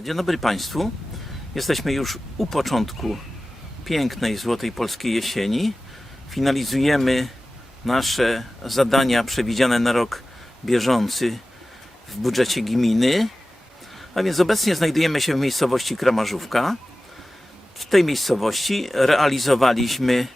Dzień dobry Państwu. Jesteśmy już u początku pięknej złotej polskiej jesieni. Finalizujemy nasze zadania przewidziane na rok bieżący w budżecie gminy. A więc obecnie znajdujemy się w miejscowości Kramarzówka. W tej miejscowości realizowaliśmy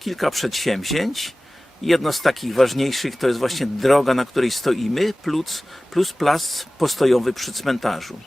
kilka przedsięwzięć. Jedno z takich ważniejszych to jest właśnie droga, na której stoimy, plus, plus plac postojowy przy cmentarzu.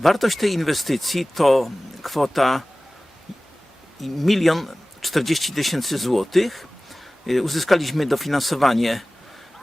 Wartość tej inwestycji to kwota milion 40 tysięcy złotych. Y, Uzyskaliśmy dofinansowanie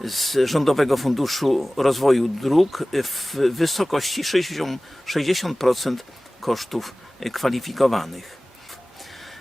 z Rządowego Funduszu Rozwoju Dróg w wysokości 60, 60% kosztów kwalifikowanych.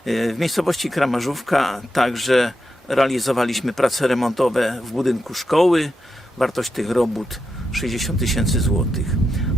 Y, W miejscowości Kramarzówka także realizowaliśmy prace remontowe w budynku szkoły. Wartość tych robót 60 tysięcy złotych.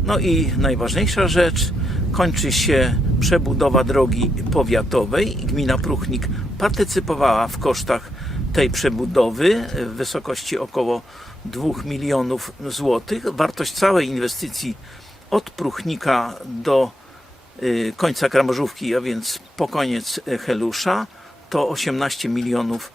No i najważniejsza rzecz, kończy się przebudowa drogi powiatowej. Gmina Pruchnik partycypowała w kosztach tej przebudowy w wysokości około 2 milionów złotych. Wartość całej inwestycji od Pruchnika do y, końca Kramorzówki, a więc po koniec Helusza, to 18 milionów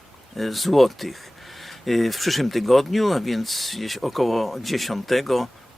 złotych. Y, W przyszłym tygodniu, a więc około 10,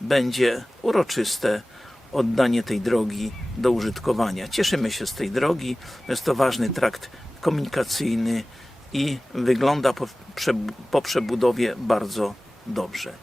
będzie uroczyste oddanie tej drogi do użytkowania. Cieszymy się z tej drogi. Jest to ważny trakt komunikacyjny i wygląda po, po przebudowie bardzo dobrze.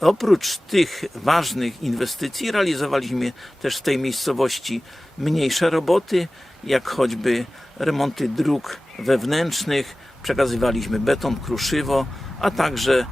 Oprócz tych ważnych inwestycji realizowaliśmy też w tej miejscowości mniejsze roboty, jak choćby remonty dróg wewnętrznych, przekazywaliśmy beton, kruszywo, a także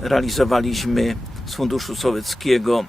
realizowaliśmy z Funduszu Sowieckiego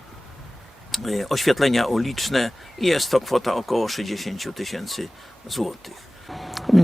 e, oświetlenia uliczne i jest to kwota około 60 tysięcy złotych.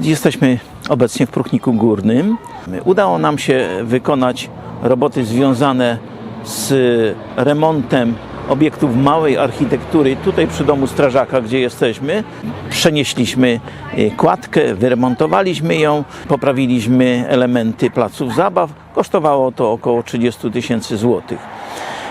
Jesteśmy obecnie w Pruchniku Górnym. Udało nam się wykonać roboty związane z remontem obiektów małej architektury tutaj przy domu strażaka, gdzie jesteśmy. Przenieśliśmy e, kładkę, wyremontowaliśmy ją, poprawiliśmy elementy placów zabaw. Kosztowało to około 30 tysięcy złotych.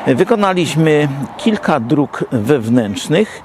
Wykonaliśmy kilka dróg wewnętrznych.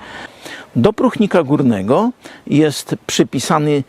Do Pruchnika Górnego jest przypisany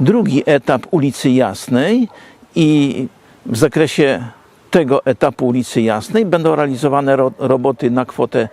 drugi etap ulicy Jasnej i w zakresie tego etapu ulicy Jasnej będą realizowane ro roboty na kwotę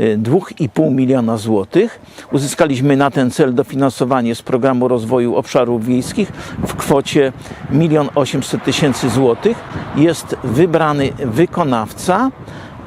y, 2,5 miliona złotych. Uzyskaliśmy na ten cel dofinansowanie z programu rozwoju obszarów wiejskich w kwocie 1 800 tysięcy złotych. Jest wybrany wykonawca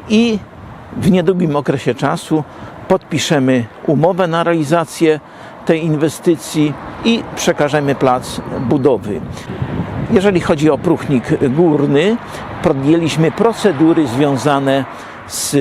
i w niedługim okresie czasu podpiszemy umowę na realizację tej inwestycji i przekażemy plac budowy. Jeżeli chodzi o próchnik górny, podjęliśmy procedury związane z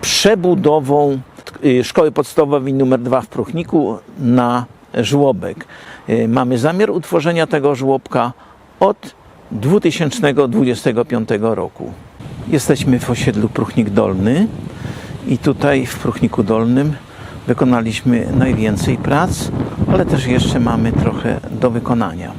przebudową y, szkoły podstawowej nr 2 w Pruchniku na żłobek. Y, Mamy zamiar utworzenia tego żłobka od 2025 roku. Jesteśmy w osiedlu Pruchnik Dolny i tutaj w Pruchniku Dolnym wykonaliśmy najwięcej prac, ale też jeszcze mamy trochę do wykonania.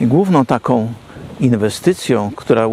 Główną taką inwestycją, która,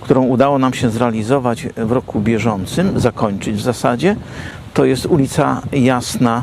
którą udało nam się zrealizować w roku bieżącym, zakończyć w zasadzie, to jest ulica Jasna,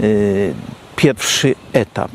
y, pierwszy etap.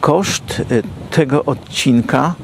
Koszt y, tego odcinka,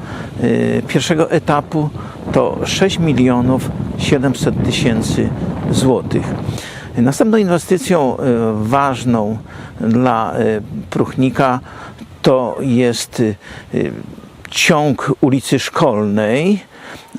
y, pierwszego etapu to 6 milionów 700 tysięcy złotych. Następną inwestycją ważną dla Pruchnika to jest ciąg ulicy Szkolnej,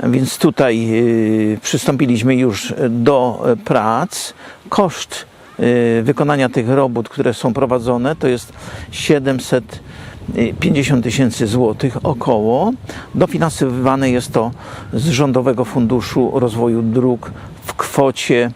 więc tutaj y, przystąpiliśmy już do y, prac. Koszt y, wykonania tych robót, które są prowadzone, to jest 750 tysięcy złotych około. Dofinansowywane jest to z Rządowego Funduszu Rozwoju Dróg w kwocie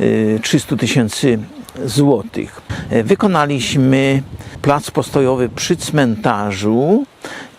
y, 300 tysięcy złotych. Y, Wykonaliśmy plac postojowy przy cmentarzu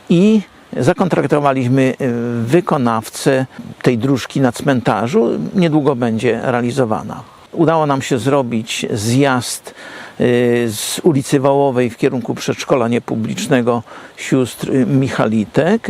i zakontraktowaliśmy y, wykonawcę tej dróżki na cmentarzu. Niedługo będzie realizowana. Udało nam się zrobić zjazd y, z ulicy Wałowej w kierunku przedszkola niepublicznego sióstr y, Michalitek.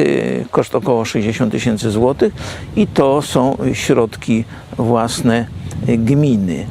Koszt około 60 tysięcy złotych i to są środki własne gminy.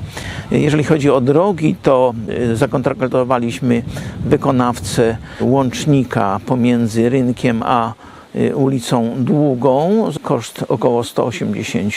Jeżeli chodzi o drogi, to y, zakontraktowaliśmy wykonawcę łącznika pomiędzy rynkiem a y, ulicą Długą. Koszt około 180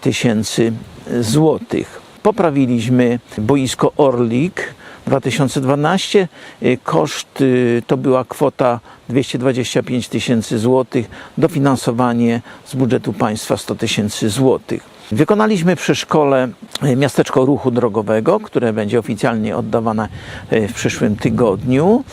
tysięcy złotych. Poprawiliśmy boisko Orlik 2012. Y, Koszt to była kwota 225 tysięcy złotych, dofinansowanie z budżetu państwa 100 tysięcy złotych. Wykonaliśmy przy szkole y, miasteczko ruchu drogowego, które będzie oficjalnie oddawane y, w przyszłym tygodniu.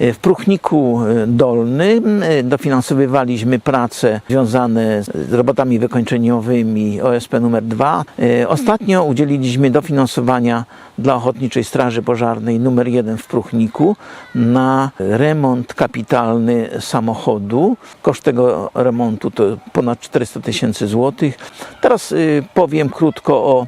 Y, W Pruchniku Dolnym dofinansowywaliśmy prace związane z robotami wykończeniowymi OSP numer 2. Y, Ostatnio udzieliliśmy dofinansowania dla Ochotniczej Straży Pożarnej numer 1 w Pruchniku na remont kapitalny samochodu. Koszt tego remontu to ponad 400 tysięcy złotych. Teraz y, powiem krótko o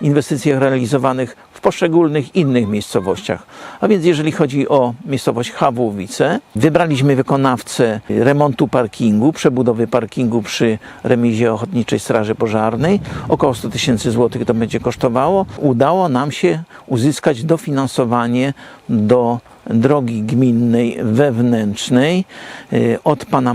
inwestycjach realizowanych w poszczególnych innych miejscowościach. A więc jeżeli chodzi o miejscowość Chawłowice, wybraliśmy wykonawcę remontu parkingu, przebudowy parkingu przy remizie Ochotniczej Straży Pożarnej. Około 100 tysięcy złotych to będzie kosztowało. Udało nam się uzyskać dofinansowanie do drogi gminnej wewnętrznej y, od pana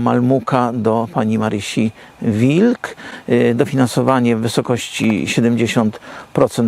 Malmuka do pani Marysi Wilk. Y, Dofinansowanie w wysokości 70%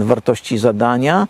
wartości zadania.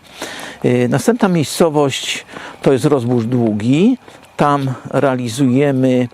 Y, Następna miejscowość to jest Rozbóż Długi. Tam realizujemy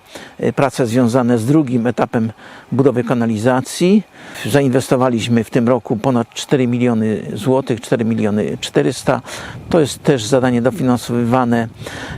prace związane z drugim etapem budowy kanalizacji. Zainwestowaliśmy w tym roku ponad 4 miliony złotych, 4 miliony 400. To jest też zadanie dofinansowywane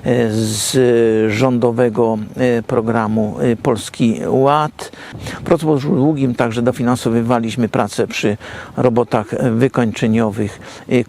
y, z rządowego y, programu y, Polski Ład. W Rozłożu Długim także dofinansowywaliśmy pracę przy robotach wykończeniowych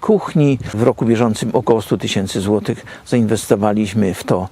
kuchni. W roku bieżącym około 100 tysięcy złotych zainwestowaliśmy w to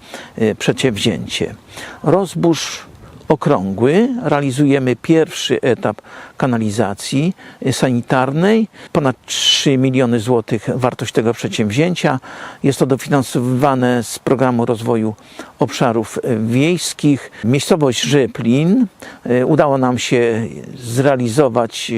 przedsięwzięcie. Rozbóż okrągły. Realizujemy pierwszy etap kanalizacji y, sanitarnej. Ponad 3 miliony złotych wartość tego przedsięwzięcia. Jest to dofinansowywane z programu rozwoju obszarów y, wiejskich. Miejscowość Rzeplin. y, Udało nam się zrealizować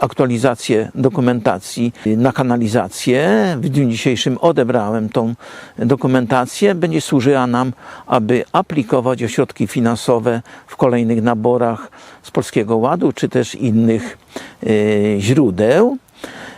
aktualizację dokumentacji na kanalizację. W dniu dzisiejszym odebrałem tą dokumentację. Będzie służyła nam, aby aplikować o środki finansowe w kolejnych naborach z Polskiego Ładu, czy też innych y, źródeł.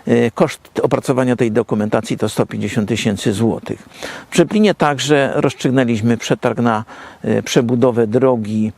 Y, Koszt opracowania tej dokumentacji to 150 tysięcy złotych. W Przeplinie także rozstrzygnęliśmy przetarg na y, przebudowę drogi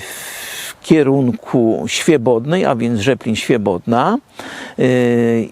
w kierunku Świebodnej, a więc Rzeplin Świebodna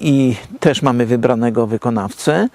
i też mamy wybranego wykonawcę.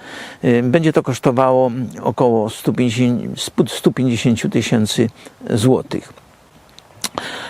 Będzie to kosztowało około 150 150 tysięcy złotych.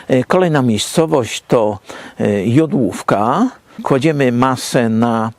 E, Kolejna miejscowość to e, Jodłówka. Kładziemy masę na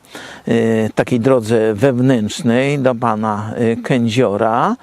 e, takiej drodze wewnętrznej do pana Kędziora.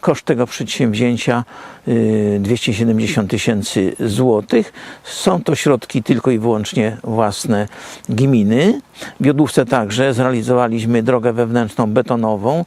Koszt tego przedsięwzięcia e, 270 tysięcy złotych. Są to środki tylko i wyłącznie własne gminy. W Jodłówce także zrealizowaliśmy drogę wewnętrzną betonową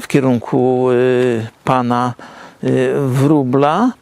w kierunku pana Wróbla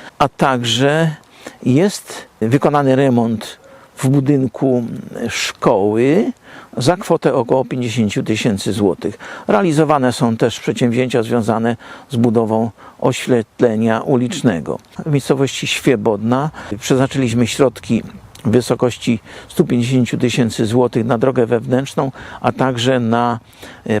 a także jest wykonany remont w budynku szkoły za kwotę około 50 tysięcy złotych. Realizowane są też przedsięwzięcia związane z budową oświetlenia ulicznego. W miejscowości Świebodna przeznaczyliśmy środki w wysokości 150 tysięcy złotych na drogę wewnętrzną, a także na e,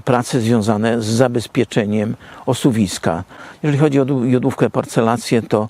prace związane z zabezpieczeniem osuwiska. Jeżeli chodzi o jodówkę parcelację, to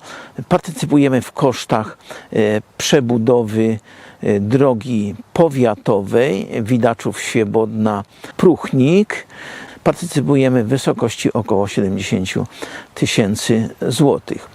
partycypujemy w kosztach e, przebudowy e, drogi powiatowej Widaczów Świebodna Pruchnik. Partycypujemy w wysokości około 70 tysięcy złotych.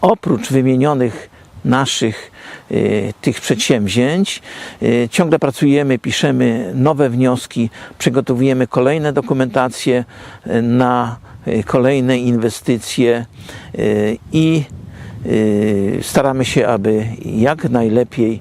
Oprócz wymienionych naszych tych przedsięwzięć. Y, ciągle pracujemy, piszemy nowe wnioski, przygotowujemy kolejne dokumentacje y, na y, kolejne inwestycje y, i Staramy się, aby jak najlepiej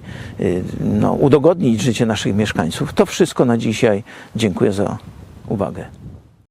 no, udogodnić życie naszych mieszkańców. To wszystko na dzisiaj. Dziękuję za uwagę.